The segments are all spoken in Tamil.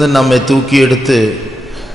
இருந்து நம்மை தூக்கி எடுத்து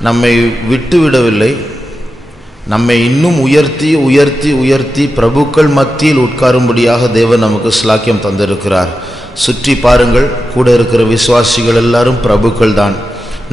நம்மை விட்டுவிடவில்லை நம்மை இன்னும் உயர்த்தி உயர்த்தி உயர்த்தி பிரபுக்கள் மத்தியில் உட்காரும்படியாக தேவன் நமக்கு ஸ்லாக்கியம் தந்திருக்கிறார். சுற்றி பாருங்கள் கூட இருக்கிற விசுவாசிகள் எல்லாரும் பிரபுக்கள் தான்.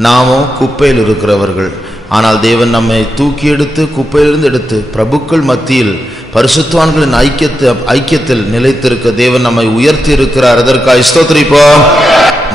நாமோ குப்பையில் இருக்கிறவர்கள். ஆனால் தேவன் நம்மை தூக்கி எடுத்து குப்பையிலிருந்து எடுத்து பிரபுக்கள் மத்தியில் பரிசுத்தவான்களின் ஐக்கியத்தை ஐக்கியத்தில் நிலைத்திருக்க தேவன் நம்மை உயர்த்தி இருக்கிறார். அதற்காக ஸ்தோத்திரிப்போம்.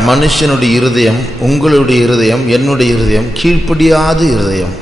மனுஷனுடைய இருதயம் உங்களுடைய இருதயம் என்னுடைய இருதயம் கீழ்ப்படியாத இருதயம்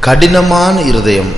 கடினமான இருதயம்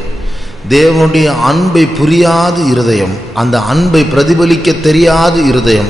தேவனுடைய அன்பை புரியாத இருதயம் அந்த அன்பை பிரதிபலிக்க தெரியாத இருதயம்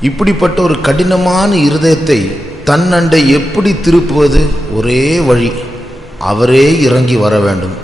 இப்படிப்பட்ட ஒரு கடினமான இருதயத்தை தன்னண்டை எப்படி திருப்புவது? ஒரே வழி அவரே இறங்கி வர வேண்டும்.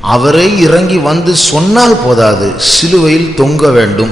அவரே இறங்கி வந்து சொன்னால் போதாது சிலுவையில் தொங்க வேண்டும்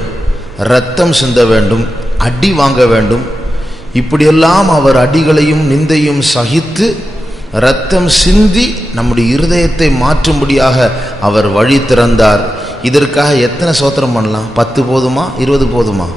இரத்தம் சிந்த வேண்டும் அடி வாங்க வேண்டும். இப்படியெல்லாம் அவர் அடிகளையும் நிந்தையும் சகித்து இரத்தம் சிந்தி நம்முடைய இருதயத்தை மாற்றும்படியாக அவர் வழி திறந்தார். இதற்காக எத்தனை சோத்திரம் பண்ணலாம்? பத்து போதுமா? இருபது போதுமா?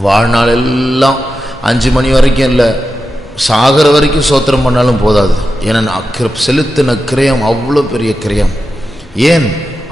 வாழ்நாள் எல்லாம் அஞ்சு மணி வரைக்கும் இல்லை. சாகர வரைக்கும் சோத்திரம் பண்ணாலும் போதாது. ஏன்னா செலுத்தின கிரயம் அவ்வளோ பெரிய கிரயம். ஏன்?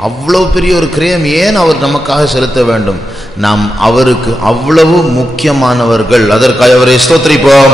அவ்வளோ பெரிய ஒரு கிரயம் ஏன் அவர் நமக்காக செலுத்த வேண்டும்? நாம் அவருக்கு அவ்வளவு முக்கியமானவர்கள். அதற்காக அவரை ஸ்தோத்திரிப்போம்.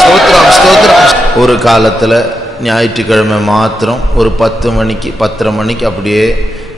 ஸ்தோத்திரம் ஸ்தோத்திரம். ஒரு காலத்தில் ஞாயிற்றுக்கிழமை மாத்திரம் ஒரு பத்து மணிக்கு பத்தரை மணிக்கு அப்படியே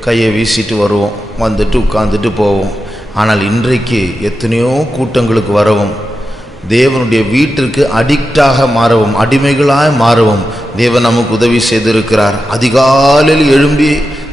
கையை வீசிட்டு வருவோம். வந்துட்டு உட்காந்துட்டு போவோம். ஆனால் இன்றைக்கு எத்தனையோ கூட்டங்களுக்கு வரவும் தேவனுடைய வீட்டிற்கு அடிக்டாக மாறவும் அடிமைகளாய் மாறவும் தேவன் நமக்கு உதவி செய்திருக்கிறார். அதிகாலையில் எழும்பி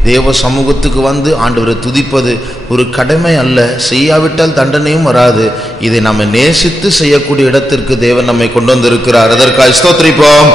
தேவ சமூகத்துக்கு வந்து ஆண்டவரை துதிப்பது ஒரு கடமை அல்ல. செய்யாவிட்டால் தண்டனையும் வராது. இதை நம்ம நேசித்து செய்யக்கூடிய இடத்திற்கு தேவன் நம்மை கொண்டு வந்திருக்கிறார். அதற்காக ஸ்தோத்திரிப்போம்.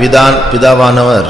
பிதான் பிதாவானவர்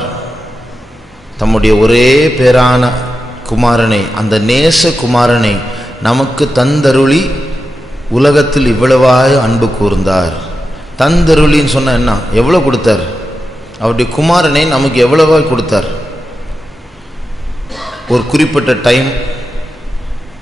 தம்முடைய ஒரே பேரான குமாரனை அந்த நேச குமாரனை நமக்கு தந்தருளி உலகத்தில் இவ்வளவாக அன்பு கூர்ந்தார். தந்தருளின்னு சொன்ன என்ன? எவ்வளோ கொடுத்தார்? அவருடைய குமாரனை நமக்கு எவ்வளவா கொடுத்தார். ஒரு குறிப்பிட்ட டைம்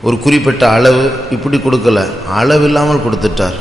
ஒரு குறிப்பிட்ட அளவு இப்படி கொடுக்கல. அளவு இல்லாமல் கொடுத்துட்டார்.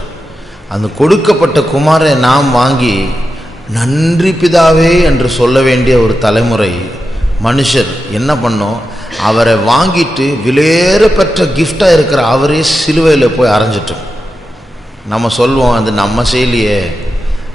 அந்த கொடுக்கப்பட்ட குமாரை நாம் வாங்கி நன்றி பிதாவே என்று சொல்ல வேண்டிய ஒரு தலைமுறை மனுஷர் என்ன பண்ணோம்? அவரை வாங்கிட்டு விலையேற பெற்ற கிஃப்டாக இருக்கிற அவரே சிலுவையில் போய் அரைஞ்சிட்டோம். நம்ம சொல்வோம் அது நம்ம செய்யலையே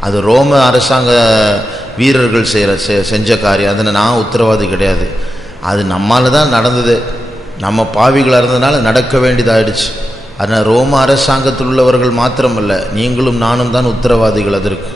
அது ரோம அரசாங்க வீரர்கள் செய்கிற செ செஞ்ச காரியம். அதில் நான் உத்தரவாதி கிடையாது. அது நம்மால் தான் நடந்தது. நம்ம பாவிகளாக இருந்ததுனால நடக்க வேண்டியதாயிடுச்சு. அதனால் ரோம அரசாங்கத்தில் உள்ளவர்கள் மாத்திரமல்ல நீங்களும் நானும் தான் உத்தரவாதிகள் அதற்கு.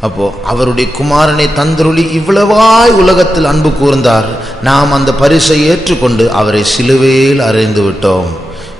அப்போது அவருடைய குமாரனை தந்தருளி இவ்வளவாய் உலகத்தில் அன்பு கூர்ந்தார். நாம் அந்த பரிசை ஏற்றுக்கொண்டு அவரை சிலுவையில் அறைந்து விட்டோம்.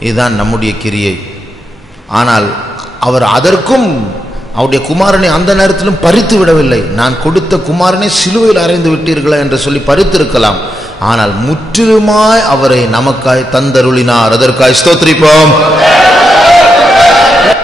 இதுதான் நம்முடைய கிரியை. ஆனால் அவர் அதற்கும் அவருடைய குமாரனை அந்த நேரத்திலும் பறித்து விடவில்லை. நான் கொடுத்த குமாரனை சிலுவையில் அறைந்து விட்டீர்களா என்று சொல்லி பறித்திருக்கலாம். ஆனால் முற்றிலுமாய் அவரை நமக்காய் தந்தருளினார். அதற்காய் ஸ்தோத்ரிப்போம்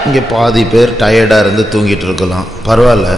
இங்கே பாதி பேர் டயர்டாக இருந்து தூங்கிட்டு இருக்கலாம். பரவாயில்ல.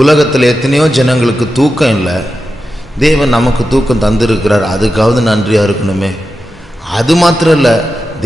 உலகத்தில் எத்தனையோ ஜனங்களுக்கு தூக்கம் இல்லை. தேவன் நமக்கு தூக்கம் தந்திருக்கிறார். அதுக்காவது நன்றியாக இருக்கணுமே. அது மாத்திரம் இல்லை.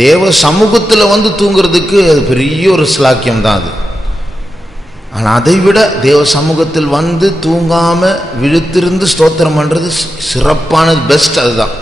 தேவ சமூகத்தில் வந்து தூங்குறதுக்கு அது பெரிய ஒரு ஸ்லாக்கியம் தான் அது. ஆனால் அதை விட தேவ சமூகத்தில் வந்து தூங்காமல் விழுத்திருந்து ஸ்தோத்திரம் பண்ணுறது சிறப்பானது பெஸ்ட் அதுதான்.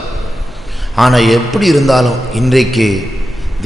ஆனால் எப்படி இருந்தாலும் இன்றைக்கு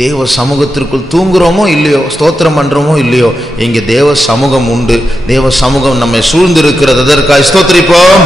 தேவ சமூகத்திற்குள் தூங்குறோமோ இல்லையோ ஸ்தோத்திரம் பண்ணுறோமோ இல்லையோ இங்கே தேவ சமூகம் உண்டு. தேவ சமூகம் நம்மை சூழ்ந்திருக்கிறது. அதற்காக ஸ்தோத்திரிப்போம்.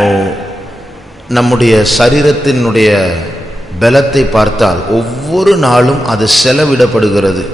ஓ நம்முடைய சரீரத்தினுடைய பலத்தை பார்த்தால் ஒவ்வொரு நாளும் அது செலவிடப்படுகிறது.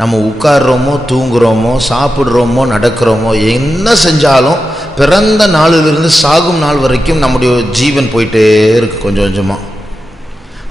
நம்ம உட்கார்றோமோ தூங்குறோமோ சாப்பிட்றோமோ நடக்கிறோமோ என்ன செஞ்சாலும் பிறந்த நாளிலிருந்து சாகும் நாள் வரைக்கும் நம்முடைய ஜீவன் போயிட்டே இருக்குது கொஞ்சம் கொஞ்சமாக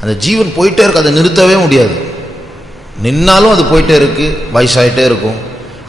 அந்த ஜீவன் போயிட்டே இருக்கு அதை நிறுத்தவே முடியாது. நின்னாலும் அது போயிட்டே இருக்குது வயசாகிட்டே இருக்கும்.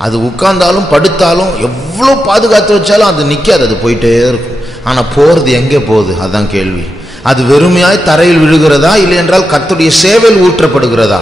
அது உட்கார்ந்தாலும் படுத்தாலும் எவ்வளோ பாதுகாத்து வச்சாலும் அது நிற்காது அது போயிட்டே இருக்கும். ஆனால் போகிறது எங்கே போகுது? அதுதான் கேள்வி. அது வெறுமையாய் தரையில் விழுகிறதா இல்லை என்றால் கத்துடைய சேவையில் ஊற்றப்படுகிறதா?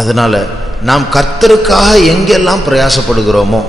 அதனால் நாம் கர்த்தருக்காக எங்கெல்லாம் பிரயாசப்படுகிறோமோ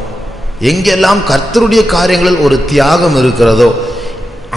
எங்கெல்லாம் கர்த்தருடைய காரியங்களில் ஒரு தியாகம் இருக்கிறதோ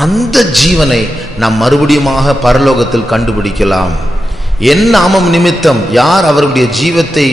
அந்த ஜீவனை நாம் மறுபடியுமாக பரலோகத்தில் கண்டுபிடிக்கலாம். என் நாமம் நிமித்தம் யார் அவருடைய ஜீவத்தை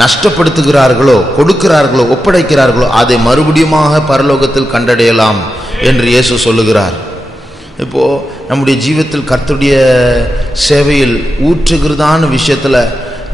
நஷ்டப்படுத்துகிறார்களோ கொடுக்கிறார்களோ ஒப்படைக்கிறார்களோ அதை மறுபடியுமாக பரலோகத்தில் கண்டடையலாம் என்று இயேசு சொல்லுகிறார். இப்போ நம்முடைய ஜீவத்தில் கர்த்தருடைய சேவையில் ஊற்றுகிறதான விஷயத்தில்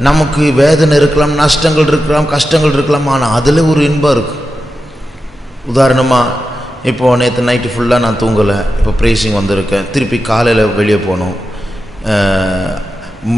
நமக்கு வேதனை இருக்கலாம் நஷ்டங்கள் இருக்கலாம் கஷ்டங்கள் இருக்கலாம் ஆனால் அதில் ஒரு இன்பம் இருக்கு. உதாரணமாக இப்போ நேற்று நைட்டு ஃபுல்லாக நான் தூங்கலை இப்போ ப்ரேசிங் வந்திருக்கேன். திருப்பி காலையில் வெளியே போகணும்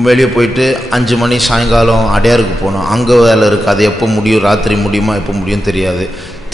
வெளியே போயிட்டு அஞ்சு மணி சாயங்காலம் அடையாருக்கு போகணும் அங்கே வேலை இருக்குது அது எப்போ முடியும் ராத்திரி முடியுமா எப்போ முடியும் தெரியாது.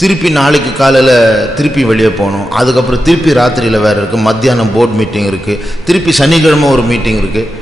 திருப்பி நாளைக்கு காலையில் திருப்பி வெளியே போகணும் அதுக்கப்புறம் திருப்பி ராத்திரியில் வேறு இருக்குது மத்தியானம் போர்ட் மீட்டிங் இருக்குது திருப்பி சனிக்கிழமை ஒரு மீட்டிங் இருக்குது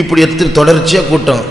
இப்படி எடுத்து தொடர்ச்சியாக கூட்டம்.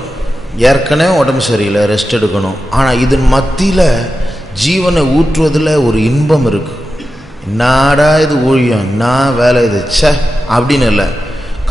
ஏற்கனவே உடம்பு சரியில்லை ரெஸ்ட் எடுக்கணும். ஆனால் இதன் மத்தியில் ஜீவனை ஊற்றுவதில் ஒரு இன்பம் இருக்குது நாடா இது ஊழியம்? நான் வேலை இது? ச்சே அப்படின்னு இல்லை.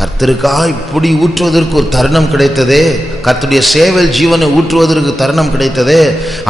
கர்த்தருக்கா இப்படி ஊற்றுவதற்கு ஒரு தருணம் கிடைத்ததே. கர்த்துடைய சேவையில் ஜீவனை ஊற்றுவதற்கு தருணம் கிடைத்ததே.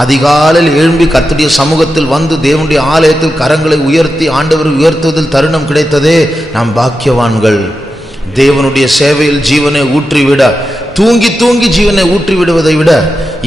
அதிகாலையில் எழும்பி கர்த்துடைய சமூகத்தில் வந்து தேவனுடைய ஆலயத்தில் கரங்களை உயர்த்தி ஆண்டவரை உயர்த்துவதில் தருணம் கிடைத்ததே. நாம் பாக்கியவான்கள். தேவனுடைய சேவையில் ஜீவனை ஊற்றிவிட தூங்கி தூங்கி ஜீவனை ஊற்றி விடுவதை விட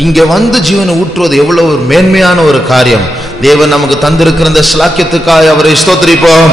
இங்கே வந்து ஜீவனை ஊற்றுவது எவ்வளோ ஒரு மேன்மையான ஒரு காரியம். தேவன் நமக்கு தந்திருக்கிற இந்த ஸ்லாக்கியத்துக்காக அவரை ஸ்தோத்திரிப்போம்.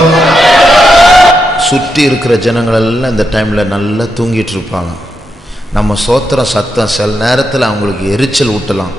சுற்றி இருக்கிற ஜனங்கள் எல்லாம் இந்த டைமில் நல்லா தூங்கிட்டு இருப்பாங்க. நம்ம சோத்திரம் சத்தம் சில நேரத்தில் அவங்களுக்கு எரிச்சல் ஊட்டலாம்.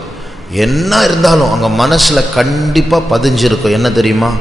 என்ன இருந்தாலும் அவங்க மனசில் கண்டிப்பாக பதிஞ்சிருக்கும். என்ன தெரியுமா?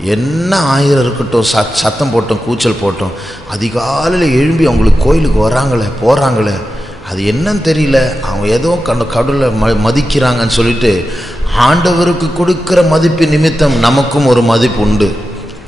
என்ன ஆயிரம் இருக்கட்டும் சத் சத்தம் போட்டோம் கூச்சல் போட்டோம் அதிகாலையில் எழும்பி அவங்களுக்கு கோயிலுக்கு வராங்களே போகிறாங்களே அது என்னன்னு தெரியல. அவங்க ஏதோ கண்ட கடவுளை ம மதிக்கிறாங்கன்னு சொல்லிட்டு ஆண்டவருக்கு கொடுக்குற மதிப்பு நிமித்தம் நமக்கும் ஒரு மதிப்பு உண்டு.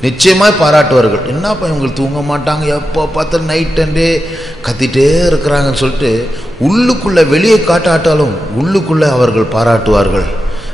நிச்சயமாக பாராட்டுவார்கள். என்னப்பா இவங்க தூங்க மாட்டாங்க? எப்போ பார்த்து நைட் அண்டே கத்திட்டே இருக்கிறாங்கன்னு சொல்லிட்டு உள்ளுக்குள்ளே வெளியே காட்டாட்டாலும் உள்ளுக்குள்ளே அவர்கள் பாராட்டுவார்கள்.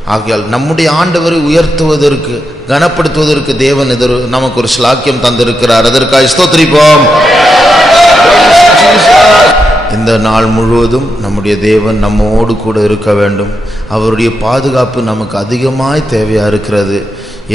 ஆகையால் நம்முடைய ஆண்டவரை உயர்த்துவதற்கு கனப்படுத்துவதற்கு தேவன் எதிர் நமக்கு ஒரு ஸ்லாக்கியம் தந்திருக்கிறார். அதற்காக ஸ்தோத்திரிப்போம். இந்த நாள் முழுவதும் நம்முடைய தேவன் நம்மோடு கூட இருக்க வேண்டும். அவருடைய பாதுகாப்பு நமக்கு அதிகமாய் தேவையாக இருக்கிறது.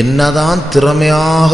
என்னதான் திறமையாக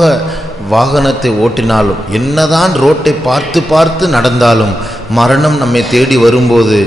வாகனத்தை ஓட்டினாலும் என்னதான் ரோட்டை பார்த்து பார்த்து நடந்தாலும் மரணம் நம்மை தேடி வரும்போது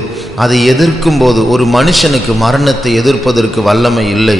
அதை எதிர்க்கும் போது ஒரு மனுஷனுக்கு மரணத்தை எதிர்ப்பதற்கு வல்லமை இல்லை.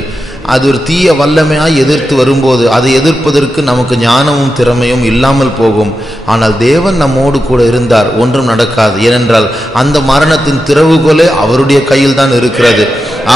அது ஒரு தீய வல்லமையாய் எதிர்த்து வரும்போது அதை எதிர்ப்பதற்கு நமக்கு ஞானமும் திறமையும் இல்லாமல் போகும். ஆனால் தேவன் நம்மோடு கூட இருந்தார் ஒன்றும் நடக்காது. ஏனென்றால் அந்த மரணத்தின் திறவுகோலே அவருடைய கையில் தான் இருக்கிறது.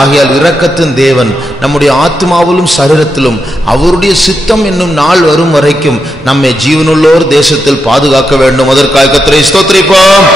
ஆகையால் இரக்கத்தின் தேவன் நம்முடைய ஆத்மாவிலும் சரீரத்திலும் அவருடைய சித்தம் என்னும் நாள் வரும் வரைக்கும் நம்மை ஜீவனுள்ளோர் தேசத்தில் பாதுகாக்க வேண்டும். அதற்காக கத்திரை ஸ்தோத்திரிப்போம்.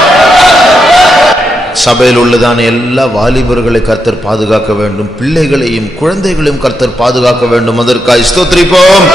சபையில் உள்ளதான எல்லா வாலிபர்களை கர்த்தர் பாதுகாக்க வேண்டும். பிள்ளைகளையும் குழந்தைகளையும் கர்த்தர் பாதுகாக்க வேண்டும். அதற்காக ஸ்தோத்திரிப்போம்.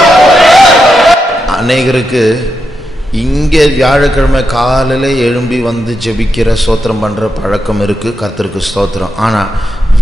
அநேகருக்கு இங்கே வியாழக்கிழமை காலையில் எழும்பி வந்து ஜெபிக்கிற ஸ்தோத்திரம் பண்ணுற பழக்கம் இருக்குது கர்த்தருக்கு ஸ்தோத்திரம். ஆனால்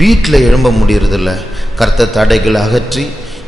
வீட்டில் எழும்ப முடியறதில்ல. கர்த்தர் தடைகளை அகற்றி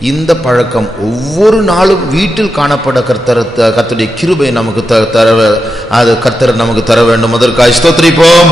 இந்த பழக்கம் ஒவ்வொரு நாளும் வீட்டில் காணப்பட கர்த்தர் கர்த்தருடைய கிருபை நமக்கு த தர அது கர்த்தர் நமக்கு தர வேண்டும். அதற்காக ஸ்தோத்திரிப்போம்.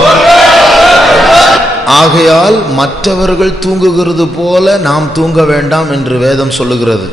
ஆகையால் மற்றவர்கள் தூங்குகிறது போல நாம் தூங்க வேண்டாம் என்று வேதம் சொல்லுகிறது.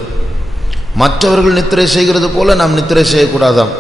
மற்றவர்கள் நித்திரை செய்கிறது போல நாம் நித்திரை செய்யக்கூடாதாம்.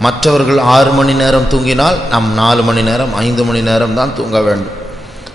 மற்றவர்கள் ஆறு மணி நேரம் தூங்கினால் நாம் நாலு மணி நேரம் ஐந்து மணி நேரம் தான் தூங்க வேண்டும்.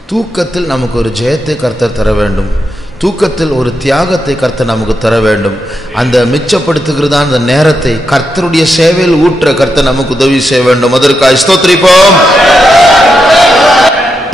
தூக்கத்தில் நமக்கு ஒரு ஜெயத்தை கர்த்தர் தர வேண்டும். தூக்கத்தில் ஒரு தியாகத்தை கர்த்தர் நமக்கு தர வேண்டும். அந்த மிச்சப்படுத்துகிறதான அந்த நேரத்தை கர்த்தருடைய சேவையில் ஊற்ற கர்த்தர் நமக்கு உதவி செய்ய வேண்டும். அதற்காக ஸ்தோத்திரிப்போம்.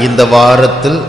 இந்த வாரத்தில்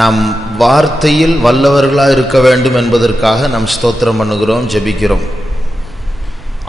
நாம் வார்த்தையில் வல்லவர்களாக இருக்க வேண்டும் என்பதற்காக நாம் ஸ்தோத்திரம் பண்ணுகிறோம் ஜெபிக்கிறோம்.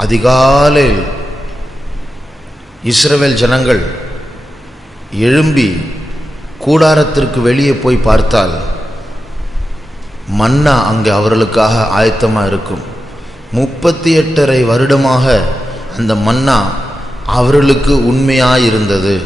அதிகாலையில் இஸ்ரவேல் ஜனங்கள் எழும்பி கூடாரத்திற்கு வெளியே போய் பார்த்தால் மன்னா அங்கே அவர்களுக்காக ஆயத்தமாக இருக்கும். முப்பத்தி எட்டரை வருடமாக அந்த மன்னா அவர்களுக்கு உண்மையாக இருந்தது.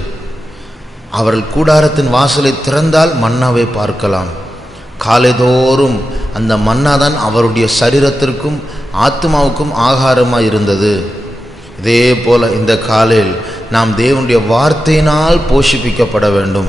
அவர்கள் கூடாரத்தின் வாசலை திறந்தால் மன்னாவை பார்க்கலாம். காலைதோறும் அந்த மன்னா தான் அவருடைய சரீரத்திற்கும் ஆத்மாவுக்கும் ஆகாரமாக இருந்தது. இதே போல் இந்த காலையில் நாம் தேவனுடைய வார்த்தையினால் போஷிப்பிக்கப்பட வேண்டும்.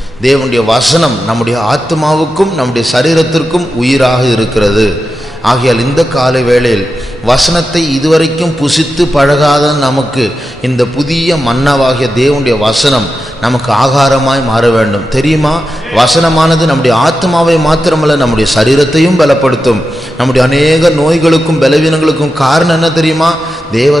தேவனுடைய வசனம் நம்முடைய ஆத்மாவுக்கும் நம்முடைய சரீரத்திற்கும் உயிராக இருக்கிறது. ஆகையால் இந்த காலை வேளையில் வசனத்தை இதுவரைக்கும் புசித்து பழகாத நமக்கு இந்த புதிய மன்னவாகிய தேவனுடைய வசனம் நமக்கு ஆகாரமாய் மாற வேண்டும். தெரியுமா? வசனமானது நம்முடைய ஆத்மாவை மாத்திரமல்ல நம்முடைய சரீரத்தையும் பலப்படுத்தும். நம்முடைய அநேக நோய்களுக்கும் பலவீனங்களுக்கும் காரணம் என்ன தெரியுமா? தேவ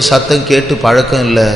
சத்தம் கேட்டு பழக்கம் இல்லை.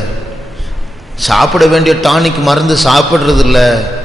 சாப்பிட வேண்டிய டானிக் மருந்து சாப்பிட்றது இல்லை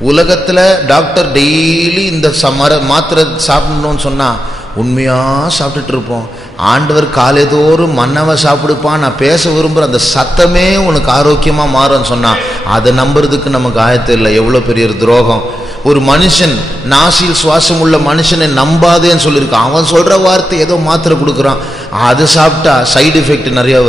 உலகத்தில் டாக்டர் டெய்லி இந்த சமர மாத்திரை சாப்பிடணும்னு சொன்னால் உண்மையாக சாப்பிட்டுட்டு இருப்போம் ஆண்டவர் காலைதோறும் மன்னவை சாப்பிடுப்பான். நான் பேச விரும்புகிற அந்த சத்தமே உனக்கு ஆரோக்கியமாக மாறும்னு சொன்னான் அதை நம்புறதுக்கு நமக்கு ஆயத்தம் இல்லை. எவ்வளோ பெரிய துரோகம். ஒரு மனுஷன் நாசியில் சுவாசம் உள்ள மனுஷனை நம்பாதேன்னு சொல்லியிருக்கான். அவன் சொல்கிற வார்த்தை ஏதோ மாத்திரை கொடுக்குறான். அதை சாப்பிட்டா சைடு எஃபெக்ட் நிறையா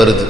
வருது.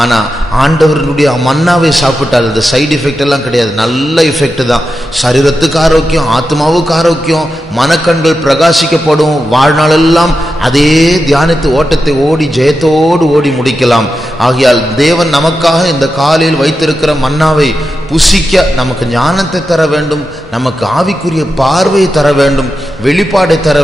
ஆனால் ஆண்டவர்களுடைய மன்னாவை சாப்பிட்டால் அது சைடு எஃபெக்ட் எல்லாம் கிடையாது. நல்ல எஃபெக்ட் தான். சரீரத்துக்கு ஆரோக்கியம் ஆத்மாவுக்கு ஆரோக்கியம் மனக்கண்கள் பிரகாசிக்கப்படும். வாழ்நாளெல்லாம் அதே தியானித்து ஓட்டத்தை ஓடி ஜெயத்தோடு ஓடி முடிக்கலாம். ஆகையால் தேவன் நமக்காக இந்த காலையில் வைத்திருக்கிற மன்னாவை புசிக்க நமக்கு ஞானத்தை தர வேண்டும். நமக்கு ஆவிக்குரிய பார்வையை தர வேண்டும். வெளிப்பாடை தர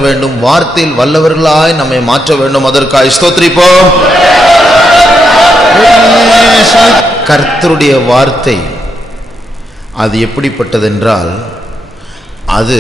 வேண்டும். வார்த்தையில் வல்லவர்களாய் நம்மை மாற்ற வேண்டும். அதற்காக ஸ்தோத்ரிப்போம் கர்த்தருடைய வார்த்தை அது எப்படிப்பட்டதென்றால் அது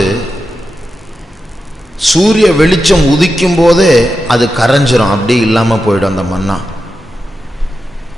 சூரிய வெளிச்சம் உதிக்கும் போதே அது கரைஞ்சிரும். அப்படியே இல்லாமல் போயிடும் அந்த மண்ணா.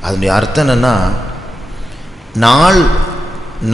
அதனுடைய அர்த்தம் என்னன்னா நாள்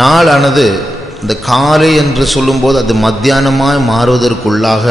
நாளானது இந்த காலை என்று சொல்லும்போது அது மத்தியானமாக மாறுவதற்குள்ளாக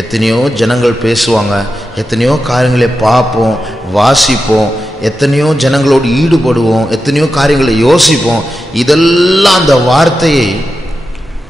எத்தனையோ ஜனங்கள் பேசுவாங்க. எத்தனையோ காரியங்களை பார்ப்போம் வாசிப்போம். எத்தனையோ ஜனங்களோடு ஈடுபடுவோம் எத்தனையோ காரியங்களை யோசிப்போம். இதெல்லாம் அந்த வார்த்தையை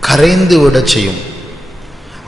கரைந்து விட செய்யும்.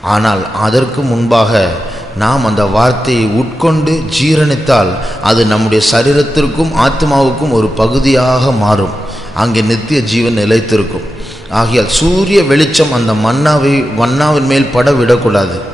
ஆனால் அதற்கு முன்பாக நாம் அந்த வார்த்தையை உட்கொண்டு ஜீரணித்தால் அது நம்முடைய சரீரத்திற்கும் ஆத்மாவுக்கும் ஒரு பகுதியாக மாறும். அங்கே நித்திய ஜீவன் நிலைத்திருக்கும். ஆகையால் சூரிய வெளிச்சம் அந்த மன்னாவை மன்னாவின் மேல் பட விடக்கூடாது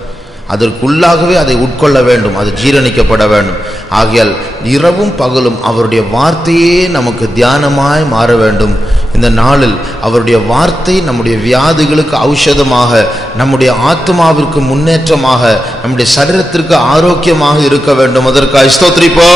அதற்குள்ளாகவே அதை உட்கொள்ள வேண்டும் அது ஜீரணிக்கப்பட வேண்டும். ஆகையால் இரவும் பகலும் அவருடைய வார்த்தையே நமக்கு தியானமாய் மாற வேண்டும். இந்த நாளில் அவருடைய வார்த்தை நம்முடைய வியாதிகளுக்கு ஔஷதமாக நம்முடைய ஆத்மாவிற்கு முன்னேற்றமாக நம்முடைய சரீரத்திற்கு ஆரோக்கியமாக இருக்க வேண்டும். அதற்காக ஸ்தோத்ரிப்போ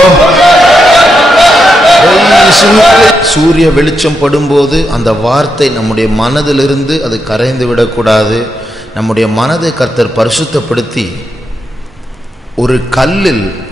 சூரிய வெளிச்சம் படும்போது அந்த வார்த்தை நம்முடைய மனதிலிருந்து அது கரைந்து விடக்கூடாது. நம்முடைய மனதை கர்த்தர் பரிசுத்தப்படுத்தி ஒரு கல்லில்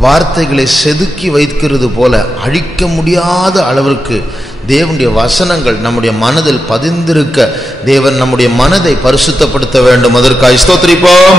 வார்த்தைகளை செதுக்கி வைக்கிறது போல அழிக்க முடியாத அளவிற்கு தேவனுடைய வசனங்கள் நம்முடைய மனதில் பதிந்திருக்க தேவன் நம்முடைய மனதை பரிசுத்தப்படுத்த வேண்டும். அதற்காக ஸ்தோத்திரிப்போம்.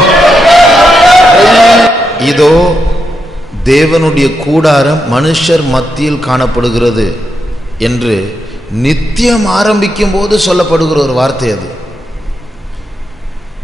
இதோ தேவனுடைய கூடாரம் மனுஷர் மத்தியில் காணப்படுகிறது என்று நித்தியம் ஆரம்பிக்கும் போது சொல்லப்படுகிற ஒரு வார்த்தை அது.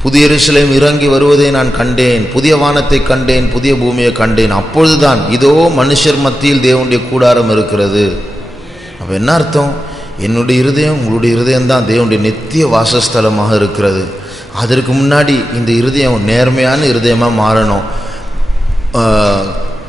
புதிய எருசலேம் இறங்கி வருவதை நான் கண்டேன் புதிய வானத்தை கண்டேன் புதிய பூமியை கண்டேன். அப்பொழுதுதான் இதோ மனுஷர் மத்தியில் தேவனுடைய கூடாரம் இருக்கிறது. அப்போ என்ன அர்த்தம்? என்னுடைய இருதயம் உங்களுடைய இருதயம் தான் தேவனுடைய நித்திய வாசஸ்தலமாக இருக்கிறது. அதற்கு முன்னாடி இந்த இருதயம் நேர்மையான இருதயமாக மாறணும்.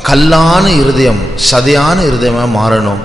கல்லான இருதயம் சதையான இருதயமாக மாறணும்.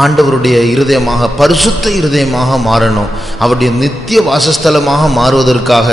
ஆண்டவருடைய இருதயமாக பரிசுத்த இருதயமாக மாறணும். அவருடைய நித்திய வாசஸ்தலமாக மாறுவதற்காக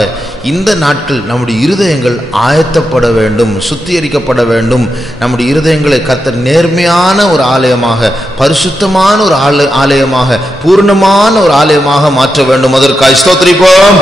இந்த நாட்கள் நம்முடைய இருதயங்கள் ஆயத்தப்பட வேண்டும் சுத்திகரிக்கப்பட வேண்டும். நம்முடைய இருதயங்களை கத்த நேர்மையான ஒரு ஆலயமாக பரிசுத்தமான ஒரு ஆலய ஆலயமாக பூர்ணமான ஒரு ஆலயமாக மாற்ற வேண்டும். அதற்காக ஸ்தோத்திரிப்போம்.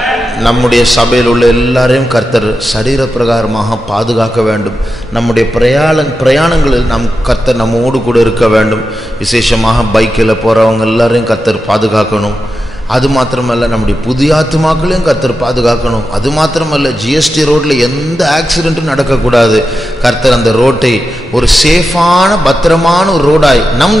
நம்முடைய சபையில் உள்ள எல்லாரையும் கர்த்தர் சரீர பிரகாரமாக பாதுகாக்க வேண்டும். நம்முடைய பிரயாண பிரயாணங்களில் நம் கர்த்தர் நம்மோடு கூட இருக்க வேண்டும். விசேஷமாக பைக்கில் போகிறவங்க எல்லாரையும் கர்த்தர் பாதுகாக்கணும். அது மாத்திரமல்ல நம்முடைய புதிய ஆத்துமாக்களையும் கர்த்தர் பாதுகாக்கணும். அது மாத்திரமல்ல ஜிஎஸ்டி ரோட்டில் எந்த ஆக்சிடென்ட்டும் நடக்கக்கூடாது. கர்த்தர் அந்த ரோட்டை ஒரு சேஃபான பத்திரமான ஒரு ரோடாய் நம்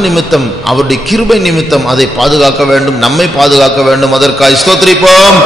நிமித்தம் அவருடைய கிருபை நிமித்தம் அதை பாதுகாக்க வேண்டும். நம்மை பாதுகாக்க வேண்டும். அதற்காக ஸ்தோத்திரிப்போம்.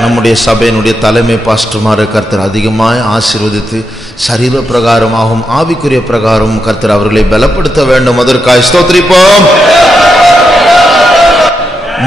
நம்முடைய சபையினுடைய தலைமை பாஸ்டர்மாரை கர்த்தர் அதிகமாக ஆசீர்வதித்து சரீர பிரகாரமாகவும் ஆவிக்குரிய பிரகாரமும் கர்த்தர் அவர்களை பலப்படுத்த வேண்டும். அதற்காக ஸ்தோத்திரிப்போம்.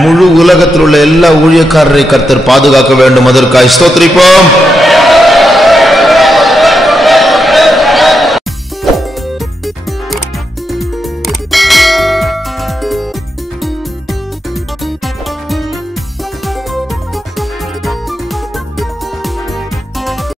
முழு உலகத்தில் உள்ள எல்லா ஊழியக்காரரை கர்த்தர் பாதுகாக்க வேண்டும். அதற்காக ஸ்தோத்திரிப்போம்.